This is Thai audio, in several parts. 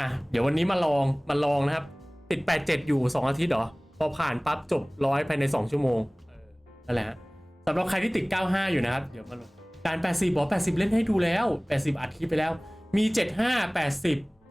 อะเดี๋ยววันนี้มาลองมาลองนะครับ ติด 87 อยู่ 2 อาทิตย์เหรอ พอผ่านปั๊บจบร้อยภายใน 2 ชั่วโมงนั่นแหละฮะสำหรับใครที่ติด 95 อยู่นะครับ เดี๋ยวมาลองการ 80บอก80 เล่นให้ดูแล้ว 80 อัดคลิปไปแล้ว มี 75 80 85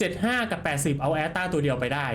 75 กับ 80 เอาแอตตาตัวเดียวไปได้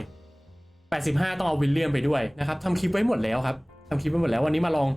85 ต้องเอาวิลเลียมไปด้วยนะครับทำคลิปไว้หมดแล้วครับทำคลิปไว้หมดแล้ววันนี้มาลอง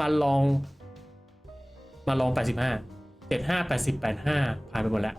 มาลอง มาลอง 85 75 80 85ผ่านไปหมดแล้ว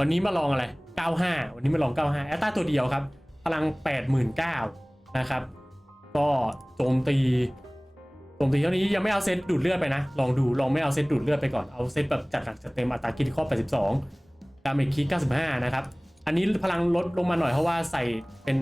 วันนี้มาลองอะไร 95 วันนี้มาลอง 95 แอตตาตัวเดียวครับ พลัง 89,000นะครับ ก็โจมตี โจมตีเท่านี้ยังไม่เอาเซตดูดเลือดไปนะ ลองดู ลองไม่เอาเซตดูดเลือดไปก่อน เอาเซตแบบจัดหนักจัดเต็มอัตราคิดข้อ 82 ดาเมจคี95 นะครับ อันนี้พลังลดลงมาหน่อยเพราะว่าใส่เป็น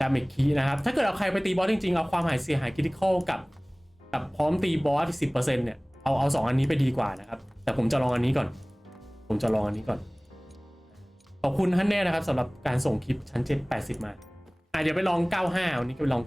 ดาเมจคีนะครับ ถ้าเกิดเอาใครไปตีบอสจริงๆ เอาความหายเสียหายคิดข้อกับกับพร้อมตีบอส 10%เนี่ย เอาเอาสองอันนี้ไปดีกว่านะครับ แต่ผมจะลองอันนี้ก่อน ผมจะลองอันนี้ก่อน ขอบคุณท่านแน่นะครับสำหรับการส่งคลิปชั้นเจ็ดแปดสิบมาอะเดี๋ยวไปลอง95วันนี้ก็ไปลอง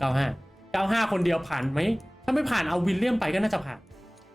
95 95คนเดียวผ่านไหมถ้าไม่ผ่านเอาวิลเลียมไปก็น่าจะผ่าน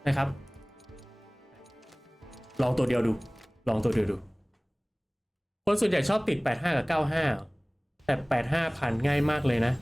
นะครับ ลองตัวเดียวดู ลองตัวเดียวดู คนส่วนใหญ่ชอบติด85กับ95แต่85ผ่านง่ายมากเลยนะ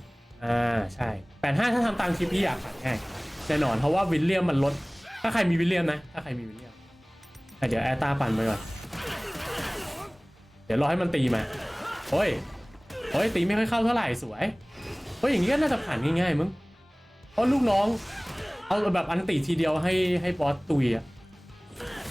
อ่าใช่85ถ้าทำตามคลิปพี่อยากผ่านง่ายแน่นอนเพราะว่าวิลเลียมมันลด ถ้าใครมีวิลเลียมนะ ถ้าใครมีวิลเลียมอะเดี๋ยวแอตตาปั่นไปก่อน ดี๋ยวรอให้มันตีมาโอ้ยโอ้ยตีไม่ค่อยเข้าเท่าไหร่สวยเฮ้ยอย่างนี้ก็น่าจะผ่านง่ายๆมึงเพราะลูกน้องเอาแบบอันติทีเดียวให้ให้บอสตุยอะ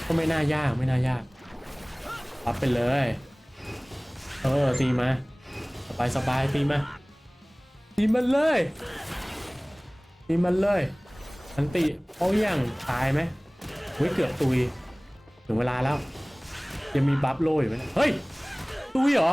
ก็ไม่น่ายากไม่น่ายากรับไปเลยเออตีมาสบายสบายตีมาตีมันเลยตีมันเลยอันติเขายังตายไหมเฮ้ยเกือบตุยถึงเวลาแล้วยังมีบัฟโลอยู่ไหมเฮ้ย ตุยเหรอ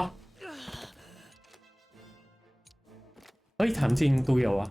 เฮ้ย ถามจริงตุยเหรอวะ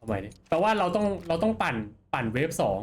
ทำไมเนี่ยแปลว่าเราต้องเราต้องปั่นปั่นเวฟสอง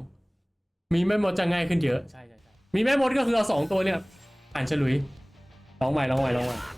มีแม่มดจะง่ายขึ้นเยอะใช่ใช่ใช่มีแม่มดก็คือเอาสองตัวเนี่ย อ่านฉลุยลองใหม่ลองใหม่ลองใหม่ลองใหม่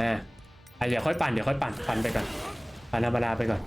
อ่าอะเดี๋ยวค่อยปั่นเดี๋ยวค่อยปั่นปั่นไปก่อนปั่นธรรมดาไปก่อน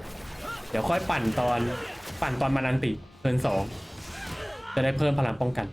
เดี๋ยวค่อยปั่นตอนปั่นตอนมานันติเทิร์นสองจะได้เพิ่มพลังป้องกัน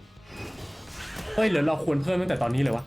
เฮ้ยหรือเราควรเพิ่มตั้งแต่ตอนนี้เลยวะ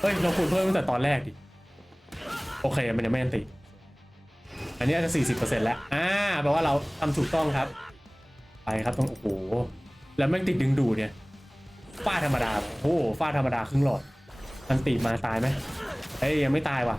เฮ้ยเราควรเพิ่มตั้งแต่ตอนแรกดิ โอเคมันยังไม่อันติ อันนี้อาจจะสี่สิบเปอร์เซ็นต์แล้ว อ่าแปลว่าเราทำถูกต้องครับ ไปครับต้องโอ้โห แล้วแม่งติดดึงดูดเนี่ยฟาธรรมดา โอ้โหฟาธรรมดาครึ่งหลอด อันติมาตายไหมเฮ้ยยังไม่ตายว่ะ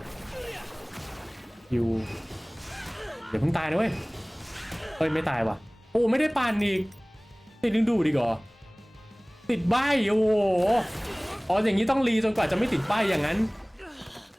อยู่ เดี๋ยวเพิ่งตายนะเว้ย เฮ้ยไม่ตายว่ะ โอ้ไม่ได้ปานอีกติดดึงดูดีกเหรอ ติดใบโอ้โหอ๋ออย่างนี้ต้องรีจนกว่าจะไม่ติดใบอย่างนั้น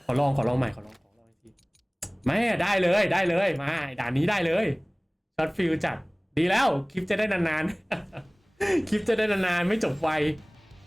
ขอลองขอลองใหม่ขอลองขอลองอีกทีไม่ได้เลยได้เลยมาด่านนี้ได้เลยช็อตฟิลจัดดีแล้วคลิปจะได้นานๆ คลิปจะได้นานๆไม่จบไว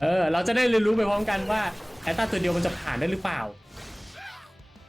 เออเราจะได้เรียนรู้ไปพร้อมกันว่าแอตตาตัวเดียวมันจะผ่านได้หรือเปล่า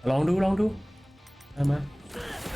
ลองดูลองดูเอามา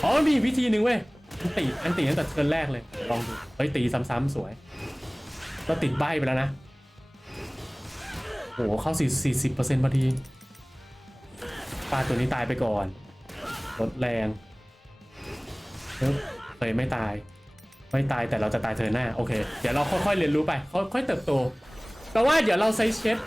อ๋อมีวิธีหนึ่งเว้ยอันตีอันตีตั้งแต่เทิร์นแรกเลยลองดูเฮ้ยตีซ้ำๆสวยก็ติดใบไปแล้วนะ หเข้าสี่สี่สิบเปอร์เซ็นต์พอดีปลาตัวนี้ตายไปก่อนลดแรงเฮ้ยไม่ตาย ไม่ตายแต่เราจะตายเธอหน้าโอเค เดี๋ยวเราค่อยๆเรียนรู้ไป ค่อยๆเติบโตแปลว่าเดี๋ยวเราใช้เซต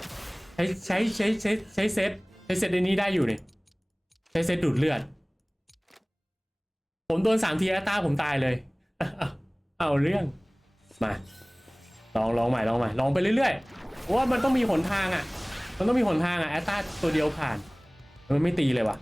ใช้ใช้ใช้ใช้ใช้เซตใช้เซตในนี้ได้อยู่นี่ใช้เซตดูดเลือด ผมโดนสามทีแอตตาผมตายเลย เอาเรื่องมาลองลองใหม่ลองใหม่ลองไปเรื่อยๆ ราะว่ามันต้องมีหนทางอะ มันต้องมีหนทางอะแอตตาตัวเดียวผ่าน มันไม่ตีเลยว่ะ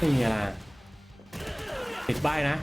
นี่ไงล่ะติดใบนะ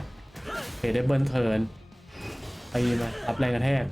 เดเบิลเทิร์นตีมารับแรงกระแทก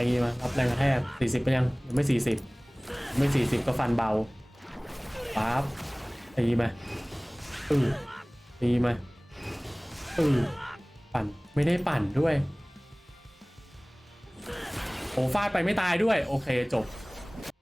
ตีมารับแรงกระแทกสี่สิบไปยังยังไม่สี่สิบไม่สี่สิบก็ฟันเบาปั๊บตีมาอือตีมาอือปั่นไม่ได้ปั่นด้วย โอ้ฟาดไปไม่ตายด้วย โอเคจบ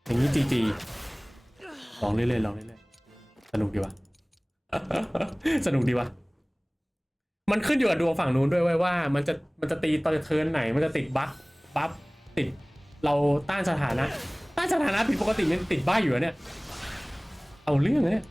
อย่างนี้จีจีลองเรื่อยๆลองเรื่อยๆสนุกดีวะสนุกดีวะมันขึ้นอยู่กับดวงฝั่งนู้นด้วยว่า มันจะมันจะตีตอนเทิร์นไหน มันจะติดบัฟบัฟติด เราต้านสถานะ ต้านสถานะผิดปกติมันติดบ้าอยู่เนี่ย เอาเรื่องเลยเนี่ย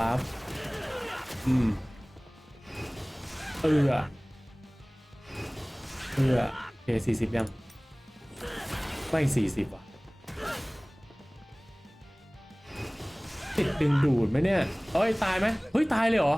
ปั๊บอืมเออ เพื่อเคสี่สิบยัง ไม่สี่สิบว่ะติดดึงดูดไหมเนี่ย เอ้ย ตายไหมเฮ้ย ตายเลยเหรอ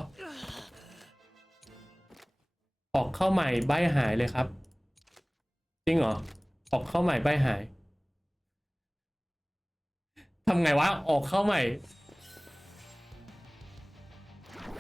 ออกเข้าใหม่ใบหายเลยครับ จริงเหรอ ออกเข้าใหม่ใบหายทำไงวะ ออกเข้าใหม่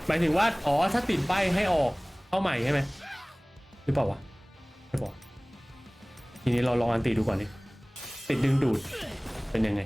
หมายถึงว่า อ๋อ ถ้าติดใบให้ออกเข้าใหม่ใช่ไหมหรือเปล่าวะ บอกทีนี้เราลองอันตีดูก่อนดิติดดึงดูดเป็นยังไง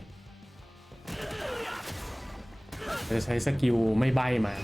จะใช้สกิลไม่ใบมา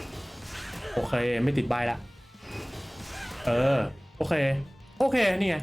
โอเค ไม่ติดใบละเออ โอเค โอเค นี่ไง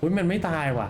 อุ้ยมันไม่ตายว่ะ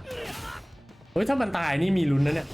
เฮ้ยถ้ามันตายนี่มีลุ้นนะเนี่ย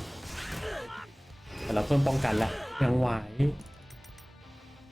แต่เราเพิ่มป้องกันละยังไหว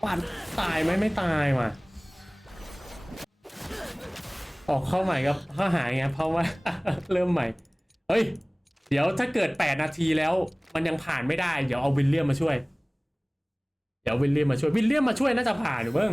ปัดตายไหมไม่ตายว่ะ ออกเข้าใหม่กับข้อหายไงเพราะว่า เริ่มใหม่ เฮ้ย เดี๋ยวถ้าเกิด8นาทีแล้ว มันยังผ่านไม่ได้ เดี๋ยวเอาวิลเลียมมาช่วย เดี๋ยววิลเลียมมาช่วยวิลเลียมมาช่วยน่าจะผ่านหรือเบิ้ง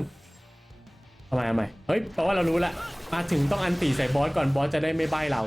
ทำไมทำไมเฮ้ยแปลว่าเรารู้ละมาถึงต้องอันตีใส่บอสก่อนบอสจะได้ไม่ใบ้เรา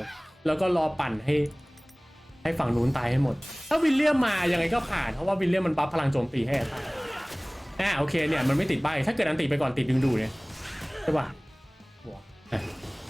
แล้วก็รอปั่นให้ ให้ฝั่งนู้นตายให้หมด ถ้าวิลเลียมมายังไงก็ผ่านเพราะว่าวิลเลียมมันบัฟพลังโจมตีให้ตายอ่าโอเคเนี่ยมันไม่ติดใบถ้าเกิดอันตีไปก่อนติดดึงดูเนี่ยใช่ป่ะบวก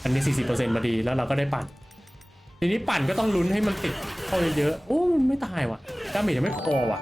อะอันนี้ 40%มาดีแล้วเราก็ได้ปั่น ทีนี้ปั่นก็ต้องลุ้นให้มันติดเข้าเยอะๆโอ้มันไม่ตายว่ะดาเมจยังไม่พอว่ะ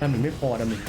ดาเมจไม่พอดาเมจ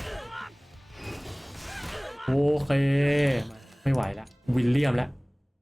โอเค ไม่ไหวล้ววิลเลียมแล้ว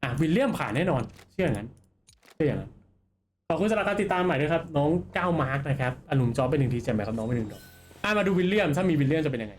อะวิลเลียมผ่านแน่นอน เชื่ออย่างนั้นเชื่ออย่างนั้นขอบคุณสำหรับการติดตามใหม่ด้วยครับ น้องก้าวมาร์กนะครับอนุมจอบเป็นหนึ่งทีใช่ไหมครับน้องเป็นหนึ่งดอกอะมาดูวิลเลียมถ้ามีวิลเลียมจะเป็นยังไง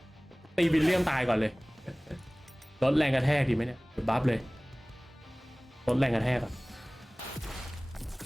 ตีวิลเลียมตายก่อนเลยลดแรงกระแทกดีไหมเนี่ยบัฟเลย ลดแรงกระแทกก่อน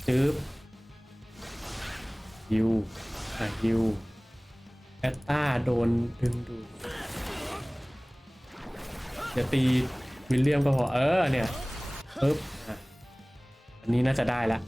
จืบฮิวอะฮิวแอตตาโดนดึงดูดจะตีวิลเลียมก็พอเออเนี่ยปึ๊บอะอันนี้น่าจะได้ละ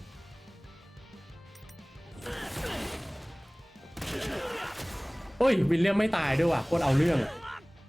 โอ้ยวิลเลียมไม่ตายด้วยว่ะโคตรเอาเรื่อง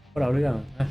โคตรเอาเรื่องอะ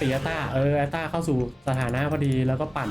ตีอาต้าเอออาต้าเข้าสู่สถานะพอดีแล้วก็ปั่น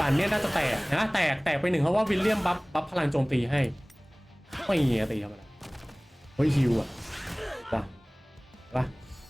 ปั่นเนี่ยน่าจะแตกนะแตกแตกไปหนึ่งเพราะว่าวิลเลียมบัฟบัฟพลังโจมตีให้ไม่เงี้ยตีธรรมดาเฮ้ยฮิวอะว่ะว่ะ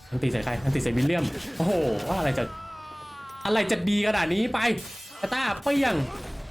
อันตีใส่ใครอันตีใส่วิลเลียมโอ้โหว่าอะไรจะอะไรจะดีขนาดนี้ไปอาต้าเปี้ยง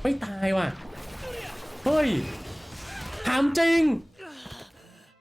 ไม่ตายว่ะเฮ้ยถามจริง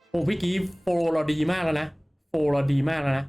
โอ้พี่กี้โฟลเราดีมากแล้วนะโฟลเราดีมากแล้วนะ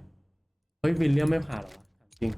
เฮ้ยวิลเลียมไม่ผ่านหรอวะถามจริง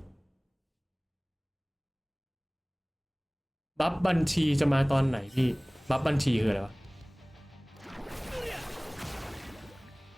บัฟบัญชีจะมาตอนไหนพี่ บัฟบัญชีคืออะไรวะ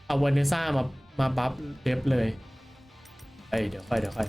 เอาวันเซ่ามามาบัฟเดฟเลยเอ้ยเดี๋ยวค่อยเดี๋ยวค่อย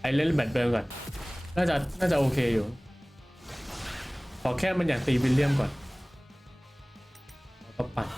ไอเล่นแบตเบิร์ก่อนน่าจะน่าจะโอเคอยู่ ขอแค่มันอยากตีวิลเลียมก่อนแล้วก็ปั่น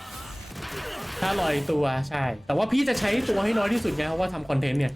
ถ้าลอยตัวใช่ แต่ว่าพี่จะใช้ตัวให้น้อยที่สุดไงเพราะว่าทำคอนเทนต์เนี่ย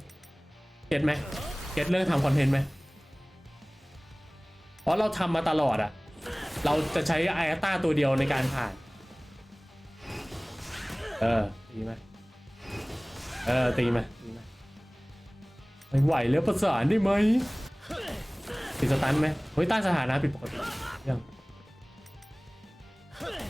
เก็ตไหมเก็ตเรื่องทำคอนเทนต์ไหม เพราะเราทำมาตลอดอะเราจะใช้ไออาต้าตัวเดียวในการผ่าน เออ ตีไหมเออ ตีไหมไหมไม่ไหวแล้วประสานได้ไหมติดสตันไหมเฮ้ยต้านสถานะผิดปกติยัง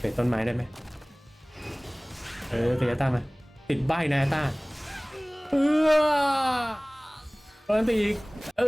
เปต้นไม้ได้ไหมเออตีอาต้ามาติดใบนะอาต้าเออโดนตีอีกเอ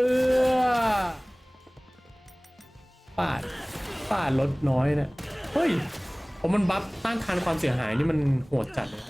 อ ปาดปาดลดน้อยเนี่ยเฮ้ยผมมันบัฟต้านทานความเสียหายนี่มันโหดจัดเลย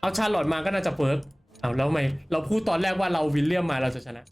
เอาชาลอตมาก็น่าจะเฟิร์กเอาแล้วทำไมเราพูดตอนแรกว่าเราวิลเลียมมาเราจะชนะ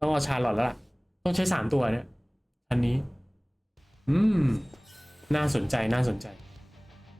ต้องเอาชาลอตแล้วล่ะ ต้องใช้สามตัวเนี่ย อันนี้ อืม น่าสนใจน่าสนใจ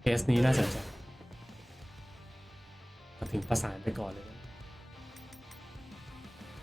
เคสนี้น่าสนใจมาถึงประสานไปก่อนเลยนะ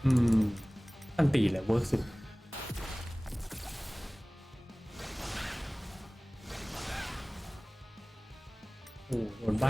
อืมอันตีแหละเวิร์กสุด โอ้โดนใบ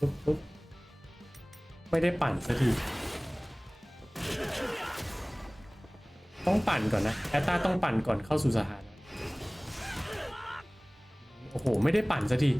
ปุ๊บปุ๊บไม่ได้ปั่นสักทีต้องปั่นก่อนนะแอตตาต้องปั่นก่อนเข้าสู่สถานะโอ้โห ไม่ได้ปั่นสักที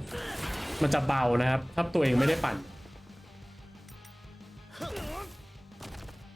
มันจะเบานะครับ ถ้าตัวเองไม่ได้ปั่น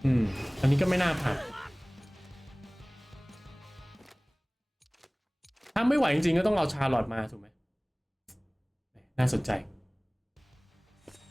อืม อันนี้ก็ไม่น่าผ่านาไม่ไหวจริงๆก็ต้องเอาชาลอตมาถูกไหมน่าสนใจ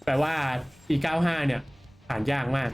แปลว่า E95 เนี่ย ผ่านยากมาก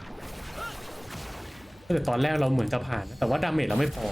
แต่ตอนแรกเราเหมือนจะผ่านนะแต่ว่าดาเมจเราไม่พอ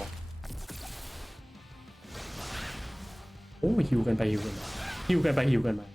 โอ้ฮิวกันไปฮิวกันมาฮิวกันไปฮิวกันมา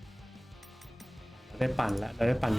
เราได้ปั่นแล้วเราได้ปั่น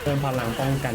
เพิ่มพลังป้องกัน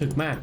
ถึกมาก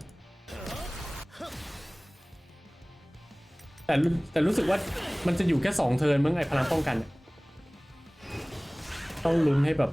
แต่แต่รู้สึกว่ามันจะอยู่แค่สองเทิร์นมั้งไอพลังป้องกัน ต้องลุ้นให้แบบ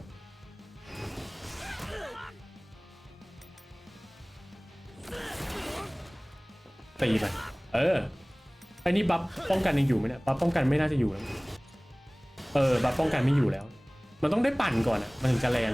ตีไปเออไอ้นี่บัฟป้องกันยังอยู่ไหมเนี่ยบัฟป้องกันไม่น่าจะอยู่แล้วเออบัฟป้องกันไม่อยู่แล้ว มันต้องได้ปั่นก่อนอะมันถึงจะแรง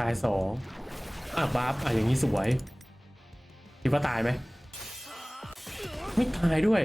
ตายสองอะบัฟอะอย่างนี้สวยคิดว่าตายไหมไม่ตายด้วย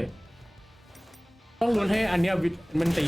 ต้องลุ้นให้อันเนี้ยวิมันตี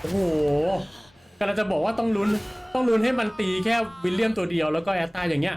โอ้โหกำลังจะบอกว่าต้องลุ้น ต้องลุ้นให้มันตีแค่วิลเลียมตัวเดียวแล้วก็แอตตาอย่างเงี้ย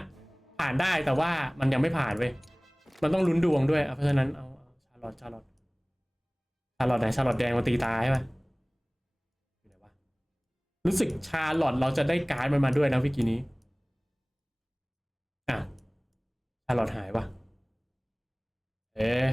ผ่านได้แต่ว่ามันยังไม่ผ่านเว้ย มันต้องลุ้นดวงด้วย เพราะฉะนั้นเอาชาลอตชาลอตชาลอตไหนชาลอตแดงมาตีตาใช่ปะอยู่ไหนวะรู้สึกชาร์ลอตเราจะได้การ์ดมันมาด้วยนะวิกีนี้ อะชาลอตหายปะเอ๊ะ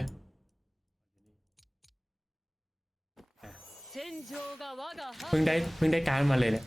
เพิ่งได้เพิ่งได้การมาเลยเนี่ย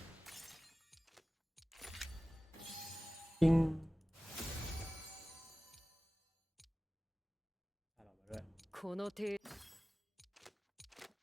จริง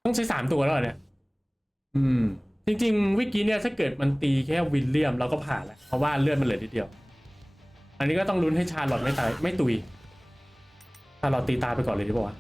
ต้องใช้สามตัวแล้วเนี่ยอืม จริง ๆ วิกี้เนี่ยถ้าเกิดมันตีแค่วิลเลียมเราก็ผ่านแล้ว เพราะว่าเลือดมันเหลือนิดเดียว อันนี้ก็ต้องลุ้นให้ชาร์ลอตไม่ตายไม่ตุยชาร์ลอตตีตายไปก่อนเลยดีป่าวะ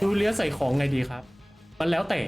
จูเลียใส่ของไงดีครับ มันแล้วแต่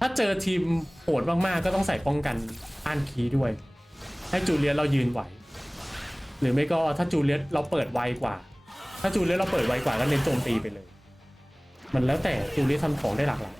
ถ้าเจอทีมโหดมากๆ ก็ต้องใส่ป้องกันอ่านคีด้วย ให้จูเลียเรายืนไหว หรือไม่ก็ถ้าจูเลียเราเปิดไวกว่า ถ้าจูเลียเราเปิดไวกว่าก็เน้นโจมตีไปเลย มันแล้วแต่จูเลียทำของได้หลากหลาย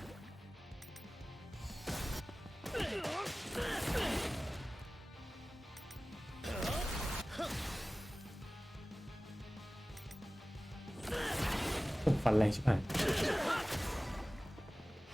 ฟันแรงชิบหาย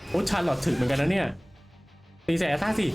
โอ้ชาร์ลอตถึกเหมือนกันนะเนี่ย ตีแสต้าสิ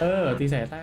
เออ ตีแสต้า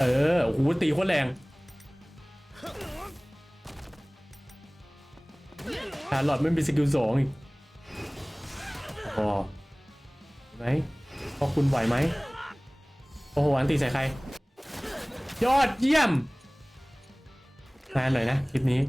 เออโอ้โหตีโคตรแรงชาร์ลอตไม่มีสกิลสองอีกพอไหมพอคุณไหวไหมโอ้โหอันตีใส่ใคร ยอดเยี่ยมนานหน่อยนะ คลิปนี้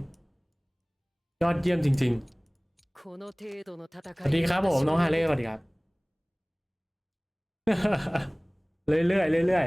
ยอดเยี่ยมจริงๆ สวัสดีครับผมน้องฮาเล่สวัสดีครับ เรื่อยๆเรื่อย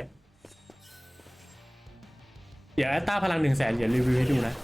ๆเดี๋ยวแอตตาพลังหนึ่งแสนเดี๋ยวรีวิวให้ดูนะ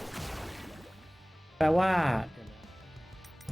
แปลว่า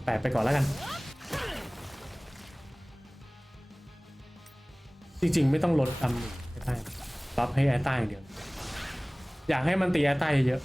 แปะไปก่อนแล้วกัน จริงๆ ไม่ต้องลดอัมไม่ได้รับให้แอตตาอย่างเดียว อยากให้มันตีแอตตาเยอะ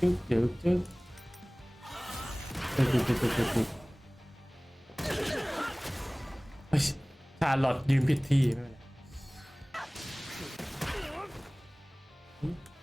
จึ๊จึ๊กจึ๊ก เฮ้ยชาลอตยืมผิดที่ไม่เป็นไร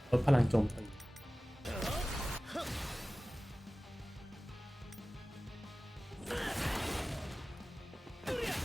ลดพลังโจมตี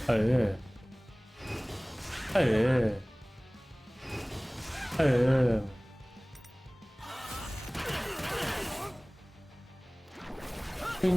เออ เออ เออ ปิง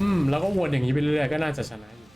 อืม แล้วก็วนอย่างนี้ไปเรื่อยๆก็น่าจะชนะอยู่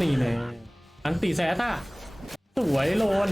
นี่แน่อันตีแซต้าสวยโลน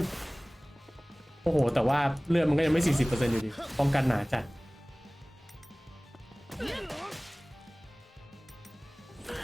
โอ้โห แต่ว่าเลือดมันก็ยังไม่ 40%อยู่ดี ป้องกันหนาจัด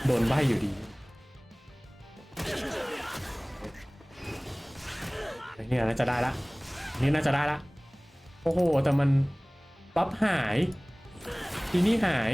โดนใบอยู่ดี เนี่ยน่าจะได้ละนี่น่าจะได้ละโอ้โหแต่มันบัฟหาย ทีนี่หาย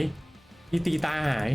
ทีตีตาหาย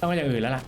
ต้องเอาอย่างอื่นแล้วล่ะ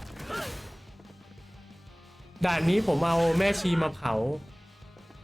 ด่านนี้ผมเอาแม่ชีมาเผา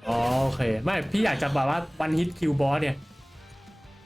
อ๋อโอเคไม่พี่อยากจะแบบว่าวันฮิตคิวบอสเนี่ย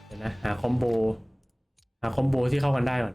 เดี๋ยวนะหาคอมโบหาคอมโบที่เข้ากันได้ก่อน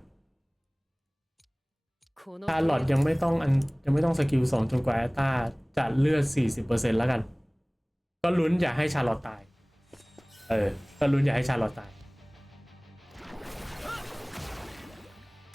このชาร์ลอตยังไม่ต้องอันยังไม่ต้องสกิลสองจนกว่าแอตตาจะเลือด 40%แล้วกัน ก็ลุ้นอย่าให้ชาลอตตาย เออ ก็ลุ้นอย่าให้ชาลอตตาย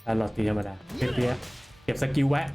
ชาลอตตีธรรมดาเปี้ยเก็บสกิลแวะ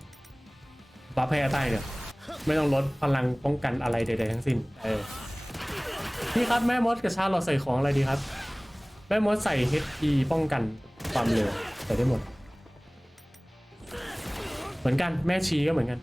บัฟให้แอตตาเนี่ย ไม่ต้องลดพลังป้องกันอะไรใดๆทั้งสิ้น เออ พี่ครับแม่มดกับชาลอตใส่ของอะไรดีครับ แม่มดใส่ HP ป้องกันความเร็วใส่ได้หมด เหมือนกันแม่ชีก็เหมือนกัน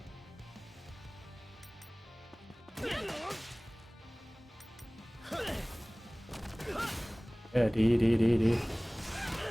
ออดีดีดีดี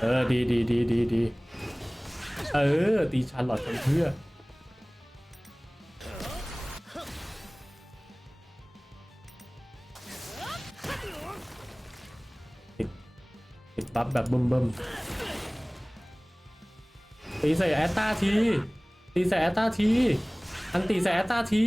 เออดีดีดีดีดีเออ ตีชาร์ลอตทำเพื่อติดติดบัฟแบบบึ้มบึ้มตีใส่แอตตาที ตีใส่แอตตาทีอันตีใส่แอตตาที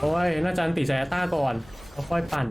โอ้ยน่าจะอันตีใส่แอตตาก่อนแล้วค่อยปั่น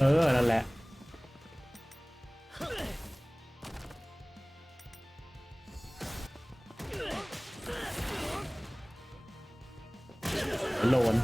เออ นั่นแหละ โลน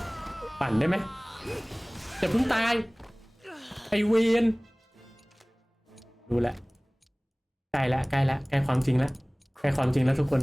ปั่นได้ไหมจะเพิ่งตาย ไอเวนดูแหละใกล้แล้วใกล้แล้วใกล้ความจริงแล้วใกล้ความจริงแล้วทุกคน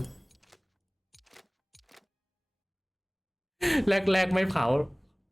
แรกๆไม่เผา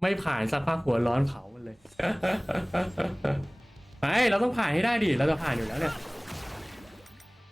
ไม่ผ่านสักพักหัวร้อนเผามันเลยไปเราต้องผ่านให้ได้ดิเราจะผ่านอยู่แล้วเนี่ย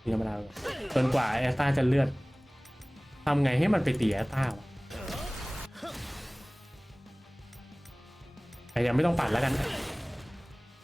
นี่ธรรมดาจนกว่าแอสตาจะเลือดทำไงให้มันไปตีแอสตาวะ แต่ยังไม่ต้องปัดแล้วกัน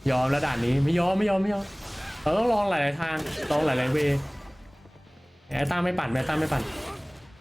ยอมแล้วด่านนี้ไม่ยอมไม่ยอมไม่ยอมเราต้องลองหลายๆทางลองหลายๆเวแอตตาไม่ปั่นแอตตาไม่ปั่น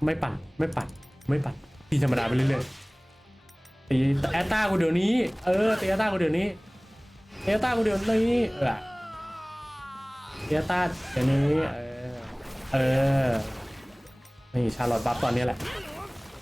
ไม่ปั่นไม่ปั่นไม่ปั่นตีธรรมดาไปเรื่อยๆตีแอตตากูเดี๋ยวนี้ เออตีแอตตากูเดี๋ยวนี้แอตตากูเดี๋ยวนี้เออตีแอตตาเดี๋ยวนี้เออเออนี่ชาลอตบัฟตอนนี้แหละ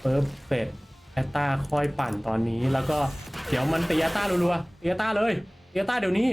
เปิบเสร็จแอตตาค่อยปั่นตอนนี้แล้วก็ เดี๋ยวมันตีแอตตารัวๆตีแอตตาเลยตีแอตตาเดี๋ยวนี้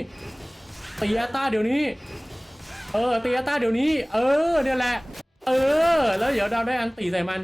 ตีแอตตาเดี๋ยวนี้ เออตีแอตตาเดี๋ยวนี้ เออเนี่ยแหละ เออ แล้วเดี๋ยวเราได้อันตีใส่มัน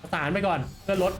ประสานไปก่อนเพื่อลด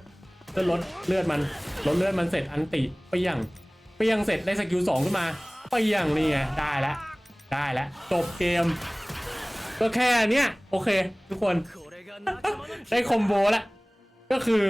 เพื่อลดเลือดมันลดเลือดมันเสร็จอันติเปียงเปียงเสร็จได้สกิลสองขึ้นมาเปียงนี่ไงได้แล้วได้แล้วจบเกมก็แค่เนี้ยโอเค ทุกคน ได้คอมโบแล้วก็คือ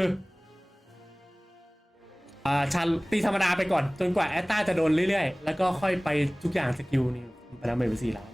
ชันตีธรรมดาไปก่อน จนกว่าแอตตาจะโดนเรื่อยๆ แล้วก็ค่อยไปทุกอย่างสกิลนี่ไปแล้วไม่เป็นสี่ล้าน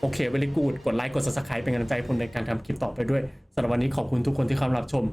โอเคเวลิกูดกดไลค์กดซับสไครป์เป็นกำลังใจผมในการทำคลิปต่อไปด้วยสำหรับวันนี้ขอบคุณทุกคนที่เข้ามารับชม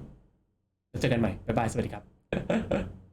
แล้วเจอกันใหม่ บ๊ายบาย สวัสดีครับ